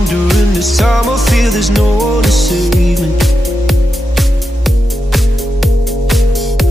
wandering This time I fear there's no one to save me.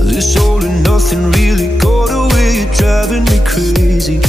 This all and nothing really got away You're driving me crazy.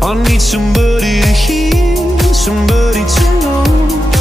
I need somebody to hear Somebody to know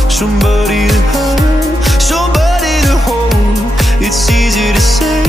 Somebody to have Somebody to hold. It's easy to say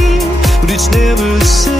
But it's never the same.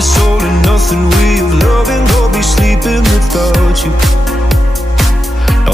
and soul and nothing we of loving will be sleeping without ah, you.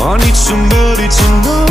I need somebody to know,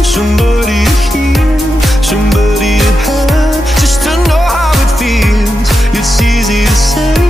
somebody to hear, somebody to have, just to know how it feels. It's easy to say,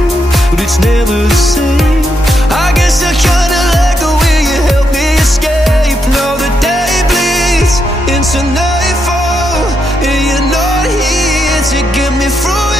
but it's never the same. I guess I kinda like the way you help me escape. Now the day bleeds into nightfall, and you're not here to get me through it.